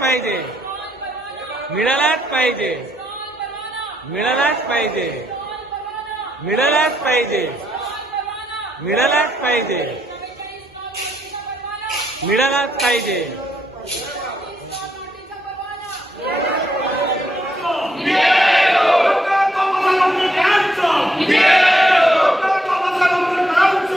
पाहिजे. मिळालाच पाहिजे. मिळालाच पाहिजे. मिळालाच पाहिजे. मिळालाच पाहिजे. मिळालाच पाहिजे.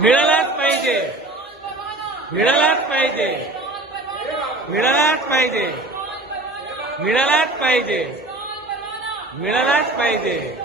मिळालाच पाहिजे. मिळालाच पाहिजे. मिळालाच पाहिजे. मिळालाच पाहिजे. मिळालाच पाहिजे.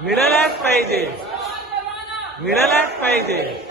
मिळालाच पाहिजे. मिळालाच पाहिजे.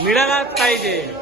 मिळालाच पाहिजे.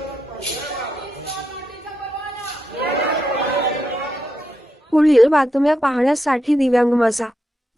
पुढील बातम्या पाहण्यासाठी दिव्यांग मसा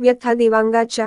व्यथा दिव्यांगाच्या.